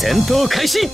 戦闘開始。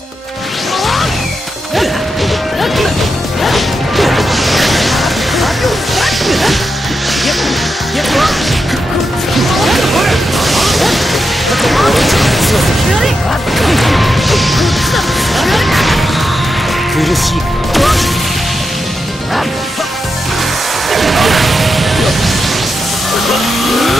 苦しい。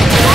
苦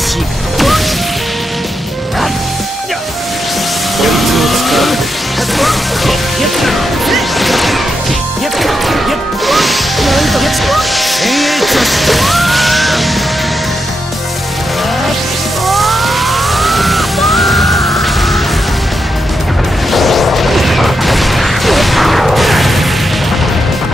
しい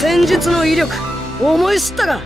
戦術の威力思い知ったか？